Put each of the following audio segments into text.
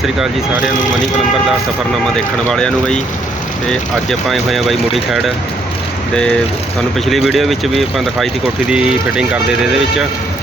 ਸ੍ਰੀ ਅਕਾਲ ਜੀ ਸਾਰਿਆਂ ਨੂੰ। ਮਨੀ ਪਲੰਬਰ ਦਾ ਸਫਰਨਾਮਾ ਦੇਖਣ ਵਾਲਿਆਂ ਨੂੰ ਬਈ। ਤੇ ਅੱਜ ਆਪਾਂ ਆਏ ਹੋਏ ਆ ਬਾਈ ਮੁੜੀ ਖੈੜ। ਤੇ ਤੁਹਾਨੂੰ ਪਿਛਲੀ ਵੀਡੀਓ ਵਿੱਚ ਵੀ ਆਪਾਂ ਦਿਖਾਈ ਤੀ ਕੋਠੀ ਦੀ ਫਿਟਿੰਗ ਕਰਦੇ ਤੇ ਇਹਦੇ ਵਿੱਚ।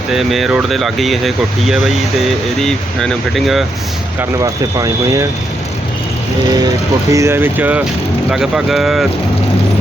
ਤੇ ਮੇਨ ਰੋਡ ਦੇ ਲਾਗੇ ਹੀ ਇਹ ਕੋਠੀ ਹੈ ਬਾਈ। ਤੇ ਇਹਦੀ ਐਨ ਫਿਟਿੰਗ ਕਰਨ ਵਾਸਤੇ ਆਪਾਂ ਆਏ ਹੋਏ ਆ ਤੇ ਕੋਠੀ ਦੇ ਵਿੱਚ ਲਗਭਗ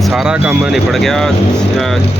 ਸਾਰਾ ਕੰਮ ਨਿਬੜ ਗਿਆ।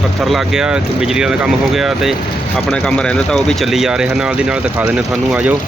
ਪੱਥਰ ਲੱਗ ਗਿਆ ਬਿਜਲੀ ਦਾ ਕੰਮ ਹੋ ਗਿਆ ਤੇ ਆਪਣਾ ਕੰਮ ਰਹਿੰਦਾ ਤਾਂ ਉਹ ਵੀ ਚੱਲੀ ਜਾ ਰਿਹਾ। ਨਾਲ ਦੀ ਨਾਲ ਦਿਖਾ ਦਿੰਦੇ ਤੁਹਾਨੂੰ ਆਜੋ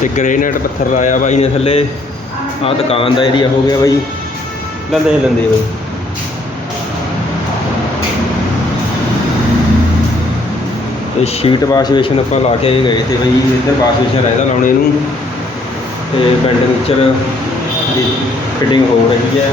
ਤੇ ਗ੍ਰੇਨਾਈਟ ਪੱਥਰ ਲਾਇਆ ਬਾਈ ਨੇ ਥੱਲੇ। ਆਹ ਦੁਕਾਨ ਦਾ ਏਰੀਆ ਹੋ ਗਿਆ ਬਾਈ। ਲੰਦੇ ਲੰਦੇ ਬਾਈ। ਤੇ ਸ਼ੀਟ ਵਾਸ਼ ਬੇਸ਼ਨ ਆਪਾਂ ਲਾ ਕੇ ਗਏ ਤੇ ਬਈ। ਇੱਧਰ ਵਾਸ਼ ਬੇਸ਼ਨ ਰਹਿੰਦਾ ਲਾਉਣੇ ਨੂੰ। ਤੇ ਬੈਂਡ ਮਿਕਸਚਰ ਦੀ ਫਿਟਿੰਗ ਹੋ ਰਹੀ ਹੈ।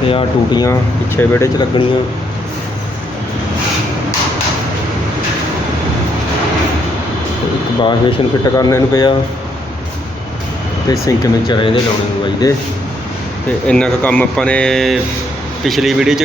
ਤੇ ਆ ਟੂਟੀਆਂ ਪਿੱਛੇ ਵਿਹੜੇ 'ਚ ਲੱਗਣੀਆਂ ਤੇ ਇੱਕ ਵਾਸ਼ ਬੇਸ਼ਨ ਫਿੱਟ ਕਰਨੇ ਨੂੰ ਪਿਆ। ਤੇ ਸਿੰਕ ਮਿਕਸਚਰ ਇਹਦੇ ਲਾਉਣੇ ਨੂੰ ਬਾਈ ਦੇ। ਤੇ ਇੰਨਾ ਕੁ ਕੰਮ ਆਪਾਂ ਨੇ ਪਿਛਲੀ ਵੀਡੀਓ 'ਚ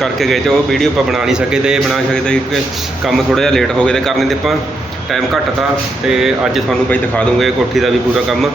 ਕਰਕੇ ਗਏ ਤੇ ਉਹ ਵੀਡੀਓ ਆਪਾਂ ਬਣਾ ਨਹੀਂ ਸਕੇ ਤੇ ਬਣਾ ਸਕਦੇ ਕਿ ਕੰਮ ਥੋੜਾ ਜਿਹਾ ਲੇਟ ਹੋ ਗਿਆ ਤੇ ਕਰਨੇ ਤੇ ਆਪਾਂ ਟਾਈਮ ਘੱਟ ਤਾ। ਤੇ ਅੱਜ ਤੁਹਾਨੂੰ ਬਾਈ ਦਿਖਾ ਦੂੰਗੇ ਕੋਠੀ ਦਾ ਵੀ ਪੂਰਾ ਕੰਮ।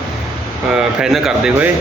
ਫਾਈਨਲ ਕਰਦੇ ਹੋਏ।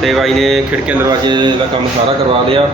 ਤੇ ਬਾਈ ਨੇ ਖਿੜਕੀਆਂ ਦਰਵਾਜ਼ੇ ਦਾ ਕੰਮ ਸਾਰਾ ਕਰਵਾ ਲਿਆ।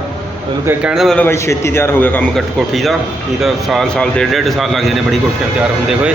ਮਤਲਬ ਕਿ ਕਹਿਣ ਦਾ ਮਤਲਬ ਬਾਈ ਛੇਤੀ ਤਿਆਰ ਹੋ ਗਿਆ ਕੰਮ ਕੱਟ ਕੋਠੀ ਦਾ। ਨਹੀਂ ਤਾਂ ਸਾਲ ਸਾਲ, ਡੇਢ ਡੇਢ ਸਾਲ ਲੱਗ ਜਾਂਦੇ ਬੜੀ ਕੋਠੀਆਂ ਤਿਆਰ ਹੁੰਦੇ ਹੋਏ।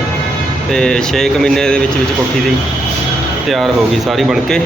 ਤੇ 6 ਕੁ ਮਹੀਨੇ ਦੇ ਵਿੱਚ ਵਿੱਚ ਕੋਠੀ ਦੀ ਤਿਆਰ ਹੋ ਗਈ ਸਾਰੀ ਬਣ ਕੇ।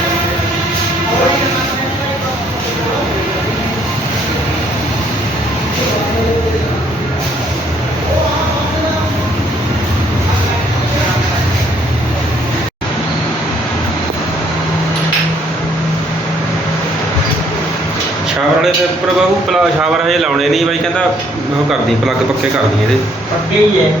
ਪਲਾ ਸ਼ਾਵਰ ਹਜੇ ਲਾਉਣੇ ਨਹੀਂ ਬਾਈ ਕਹਿੰਦਾ ਉਹ ਕਰਦੀ ਪਲੱਗ ਪੱਕੇ ਕਰਦੀ ਇਹਦੇ। ਪੱਕੇ ਹੀ ਹੈ।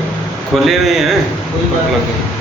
ਖੋਲੇ ਹੋਏ ਹੈ ਕੋਈ ਪਲੱਗ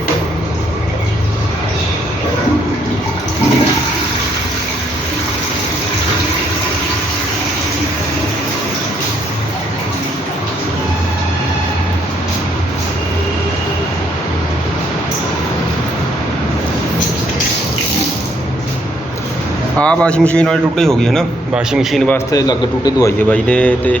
ਆ ਵਾਸ਼ਿੰਗ ਮਸ਼ੀਨ ਵਾਲੀ ਟੁੱਟੀ ਹੋ ਗਈ ਹੈ ਨਾ। ਵਾਸ਼ਿੰਗ ਮਸ਼ੀਨ ਵਾਸਤੇ ਅਲੱਗ ਟੁੱਟੀ ਦਵਾਈ ਹੈ ਬਾਈ ਨੇ ਤੇ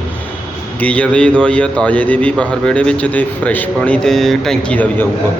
ਗੀਜ਼ਰ ਦੀ ਦਵਾਈ ਆ, ਤਾਜ਼ੇ ਦੀ ਵੀ ਬਾਹਰ ਵਿਹੜੇ ਵਿੱਚ ਤੇ ਫਰੈਸ਼ ਪਾਣੀ ਤੇ ਟੈਂਕੀ ਦਾ ਵੀ ਆਊਗਾ।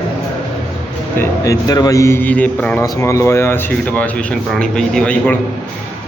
ਤੇ ਇੱਧਰ ਬਾਈ ਜੀ ਨੇ ਪੁਰਾਣਾ ਸਮਾਨ ਲਵਾਇਆ, ਸੀਟ ਵਾਸ਼ ਮਸ਼ੀਨ ਪੁਰਾਣੀ ਪਈ ਦੀ ਬਾਈ ਕੋਲ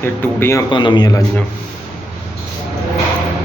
ਤੇ ਟੂਟੀਆਂ ਆਪਾਂ ਨਵੀਆਂ ਲਾਈਆਂ।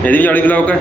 ਇਹਦੀ ਵੀ ਵਾਲੀ ਬਲੌਕ ਹੈ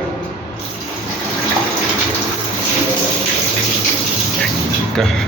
ਠੀਕ ਹੈ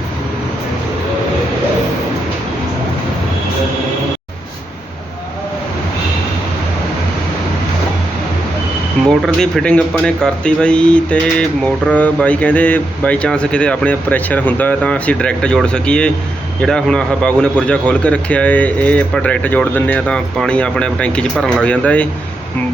ਮੋਟਰ ਦੀ ਫਿਟਿੰਗ ਆਪਾਂ ਨੇ ਕਰਤੀ ਬਾਈ ਤੇ ਮੋਟਰ ਬਾਈ ਕਹਿੰਦੇ ਬਾਈ ਚਾਂਸ ਕਿਤੇ ਆਪਣੇ ਪ੍ਰੈਸ਼ਰ ਹੁੰਦਾ ਹੈ ਤਾਂ ਅਸੀਂ ਡਾਇਰੈਕਟ ਜੋੜ ਸਕੀਏ। ਜਿਹੜਾ ਹੁਣ ਆਹ ਬਾਬੂ ਨੇ ਪੁਰਜਾ ਖੋਲ ਕੇ ਰੱਖਿਆ ਏ, ਇਹ ਆਪਾਂ ਡਾਇਰੈਕਟ ਜੋੜ ਦਿੰਨੇ ਆ ਤਾਂ ਪਾਣੀ ਆਪਣੇ ਆਪ ਟੈਂਕੀ 'ਚ ਭਰਨ ਲੱਗ ਜਾਂਦਾ ਏ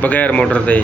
ਬਗੈਰ ਮੋਟਰ ਦੇ।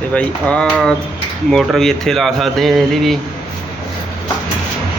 ਤੇ ਬਾਈ ਆਹ ਮੋਟਰ ਵੀ ਇੱਥੇ ਲਾ ਸਕਦੇ ਆ ਇਹਦੀ ਵੀ।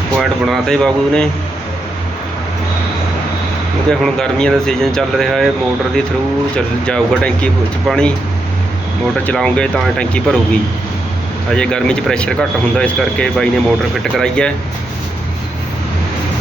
ਪੁਆਇੰਟ ਬਣਾਤੇ ਬਾਬੂ ਨੇ। ਕਿਉਂਕਿ ਹੁਣ ਗਰਮੀਆਂ ਦਾ ਸੀਜ਼ਨ ਚੱਲ ਰਿਹਾ ਹੈ ਮੋਟਰ ਦੇ ਥਰੂ ਚੱਲ ਜਾਊਗਾ ਟੈਂਕੀ ਵਿੱਚ ਪਾਣੀ। ਮੋਟਰ ਚਲਾਉਂਗੇ ਤਾਂ ਟੈਂਕੀ ਭਰੂਗੀ। ਅਜੇ ਗਰਮੀ 'ਚ ਪ੍ਰੈਸ਼ਰ ਘੱਟ ਹੁੰਦਾ, ਇਸ ਕਰਕੇ ਬਾਈ ਨੇ ਮੋਟਰ ਫਿੱਟ ਕਰਾਈ ਹੈ।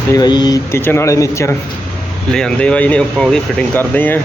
ਤੇ ਬਾਈ ਕਿਚਨ ਵਾਲੇ ਮਿਕਸਚਰ ਲਿਆਂਦੇ, ਬਾਈ ਨੇ ਆਪਾਂ ਉਹਦੀ ਫਿਟਿੰਗ ਕਰਦੇ ਆਂ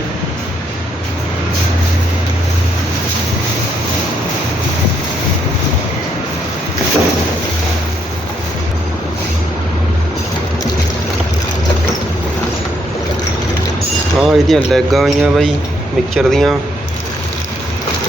ਹਾਂ ਇਹਦੀਆਂ ਲੈਗਾਂ ਆਈਆਂ ਬਾਈ ਮਿਕਸਚਰ ਦੀਆਂ।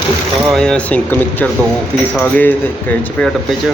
ਆ ਆਇਆ ਸਿੰਕ ਮਿਕਸਚਰ ਦੋ ਪੀਸ ਆ ਗਏ ਤੇ ਇੱਕ ਇਹ ਪਿਆ ਡੱਬੇ 'ਚ।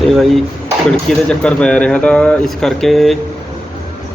ਤੇ ਬਾਈ, ਖਿੜਕੀ ਦੇ ਚੱਕਰ ਪੈ ਰਿਹਾ ਤਾਂ ਇਸ ਕਰਕੇ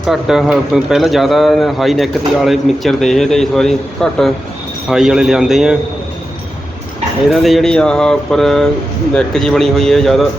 ਘੱਟ ਹ- ਪਹਿਲਾਂ ਜ਼ਿਆਦਾ ਹਾਈ ਨੈਕ ਦੇ ਵਾਲੇ ਮਿਕਸਚਰ ਦੇ ਇਹ ਤੇ ਇਸ ਵਾਰੀ ਘੱਟ ਹਾਈ ਵਾਲੇ ਲਿਆਂਦੇ ਆ। ਇਹਨਾਂ ਦੇ ਜਿਹੜੀ ਆਹ ਉੱਪਰ ਨੈਕ ਜੀ ਬਣੀ ਹੋਈ ਹੈ ਜ਼ਿਆਦਾ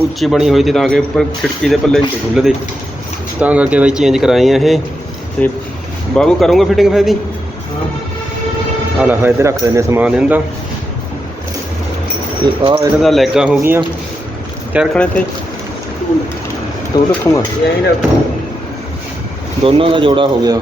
ਉੱਚੀ ਬਣੀ ਹੋਈ ਤੇ ਤਾਂ ਕਿ ਉੱਪਰ ਖਿੜਕੀ ਦੇ ਪੱਲੇ ਨਹੀਂ ਖੁੱਲ੍ਹਦੇ। ਤਾਂ ਕਰਕੇ ਬਈ ਚੇਂਜ ਕਰਾਏ ਆ ਇਹ। ਤੇ ਬਾਬੂ ਕਰੂੰਗਾ ਫਿਟਿੰਗ ਫਿਰ ਇਹਦੀ? ਆ ਲੈ ਇੱਧਰ ਰੱਖ ਦਿੰਦੇ ਹਾਂ ਸਮਾਨ ਇਹਦਾ ਤੇ ਆ ਇਹਨਾਂ ਦਾ ਲੈਗਾ ਹੋ ਗਈਆਂ। ਕਿਆ ਰੱਖਣਾ ਇੱਥੇ ਤੂੰ ਰੱਖੂਗਾ। ਇਹ ਰੱਖੋ। ਦੋਨਾਂ ਦਾ ਜੋੜਾ ਹੋ ਗਿਆ।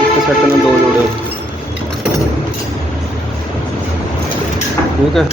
ਇੱਕ ਸੈੱਟ ਨਾਲ ਦੋ ਜੋੜੇ। ਠੀਕ ਹੈ।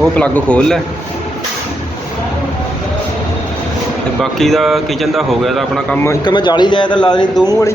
ਉਹ ਪਲੱਗ ਖੋਲ ਲੈ। ਤੇ ਬਾਕੀ ਦਾ ਕਿਚਨ ਦਾ ਹੋ ਗਿਆ ਤਾਂ ਆਪਣਾ ਕੰਮ। ਇੱਕ ਮੈਂ ਜਾਲੀ ਲਿਆ ਤਾਂ ਲਾ ਲਈ ਦੋ ਮੂੰਹ ਵਾਲੀ।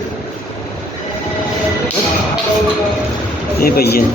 ਇਹ ਪਈ ਹੈ।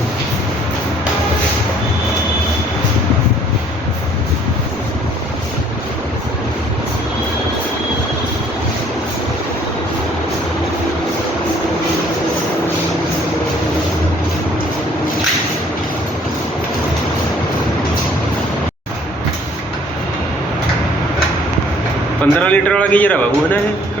15 ਲੀਟਰ ਵਾਲਾ ਗੀਜ਼ਰ ਆ ਬਾਬੂ ਹੈ ਨਾ ਇਹ ਕਿ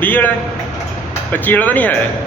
20 ਵਾਲਾ 25 ਵਾਲਾ ਤਾਂ ਨਹੀਂ ਹੈ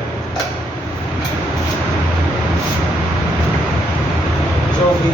ਚੌਵੀ।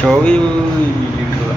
24 ਲੀਟਰ ਦਾ।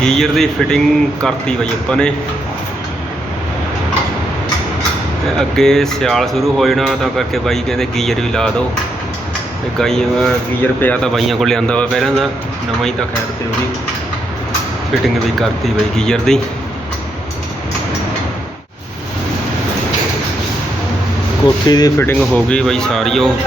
ਗੀਜ਼ਰ ਦੀ ਫਿਟਿੰਗ ਕਰਤੀ ਬਈ ਆਪਾਂ ਨੇ। ਅੱਗੇ ਸਿਆਲ ਸ਼ੁਰੂ ਹੋ ਜਾਣਾ ਤਾਂ ਕਰਕੇ ਬਾਈ ਕਹਿੰਦੇ ਗੀਜ਼ਰ ਵੀ ਲਾ ਦਿਓ। ਤੇ ਗਾਈ ਗੀਜ਼ਰ ਪਿਆ ਤਾਂ ਬਾਈਆਂ ਕੋਲ ਲਿਆਂਦਾ ਵਾ ਪਹਿਲਾਂ ਦਾ। ਨਵਾਂ ਹੀ ਤਾਂ ਖੈਰ ਤੇ ਉਹਦੀ ਫਿਟਿੰਗ ਵੀ ਕਰਤੀ ਬਈ ਗੀਜ਼ਰ ਦੀ। ਕੋਠੀ ਦੀ ਫਿਟਿੰਗ ਹੋ ਗਈ ਬਈ ਸਾਰੀ ਉਹ।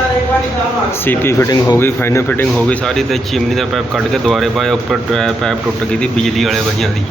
ਸੀਪੀ ਫਿਟਿੰਗ ਹੋ ਗਈ ਫਾਈਨਲ ਫਿਟਿੰਗ ਹੋ ਗਈ ਸਾਰੀ ਤੇ ਚਿਮਨੀ ਦਾ ਪਾਈਪ ਕੱਢ ਕੇ ਦੁਬਾਰੇ ਪਾਇਆ ਉੱਪਰ ਪਾਈਪ ਟੁੱਟ ਗਈ ਦੀ ਬਿਜਲੀ ਵਾਲੇ ਵਹੀਆਂ ਦੀ।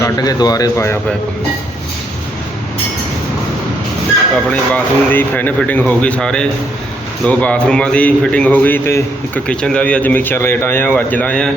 ਕੱਢ ਕੇ ਦੁਬਾਰੇ ਪਾਇਆ ਪਾਈਪ ਆਪਣੇ ਬਾਥਰੂਮ ਦੀ ਫਾਈਨਲ ਫਿਟਿੰਗ ਹੋ ਗਈ ਸਾਰੇ। ਦੋ ਬਾਥਰੂਮਾਂ ਦੀ ਫਿਟਿੰਗ ਹੋ ਗਈ ਤੇ ਇੱਕ ਕਿਚਨ ਦਾ ਵੀ ਅੱਜ ਮਿਕਸਚਰ ਰੇਟ ਆਏ ਆ, ਉਹ ਅੱਜ ਲਾਏ ਆ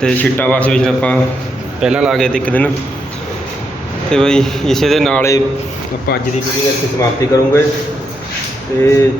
ਤੇ ਛਿੱਟਾਂ ਵਾਸਤੇ ਆਪਾਂ ਪਹਿਲਾਂ ਲਾ ਗਏ ਤੇ ਇੱਕ ਦਿਨ। ਤੇ ਬਈ ਇਸੇ ਦੇ ਨਾਲ ਹੀ ਆਪਾਂ ਅੱਜ ਦੀ ਵੀਡੀਓ ਇੱਥੇ ਸਮਾਪਤੀ ਕਰੂੰਗੇ। ਤੇ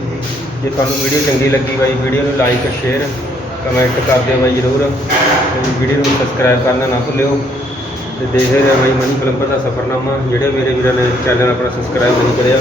ਜੇ ਤੁਹਾਨੂੰ ਵੀਡੀਓ ਚੰਗੀ ਲੱਗੀ ਬਾਈ ਵੀਡੀਓ ਨੂੰ ਲਾਈਕ ਸ਼ੇਅਰ ਕਮੈਂਟ ਕਰ ਦਿਓ ਬਾਈ ਜਰੂਰ। ਤੇ ਵੀਡੀਓ ਨੂੰ ਸਬਸਕ੍ਰਾਈਬ ਕਰਨਾ ਨਾ ਭੁੱਲਿਓ। ਤੇ ਦੇਖਦੇ ਰਹੋ ਬਾਈ ਮਨੀ ਪਲੰਬਰ ਦਾ ਸਫਰਨਾਮਾ, ਜਿਹੜੇ ਮੇਰੇ ਵੀਰਾਂ ਨੇ ਚੈਨਲ ਆਪਣਾ ਸਬਸਕ੍ਰਾਈਬ ਨਹੀਂ ਕਰਿਆ,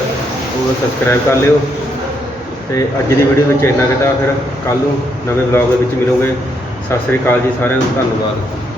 ਉਹ ਸਬਸਕ੍ਰਾਈਬ ਕਰ ਲਿਓ। ਤੇ ਅੱਜ ਦੀ ਵੀਡੀਓ ਵਿੱਚ ਇੰਨਾ ਕਿਤਾ ਫਿਰ ਕੱਲ ਨੂੰ ਨਵੇਂ ਵਲੌਗ ਦੇ ਵਿੱਚ ਮਿਲੋਗੇ। ਸਤਿ ਸ੍ਰੀ ਅਕਾਲ ਜੀ ਸਾਰਿਆਂ ਨੂੰ, ਧੰਨਵਾਦ।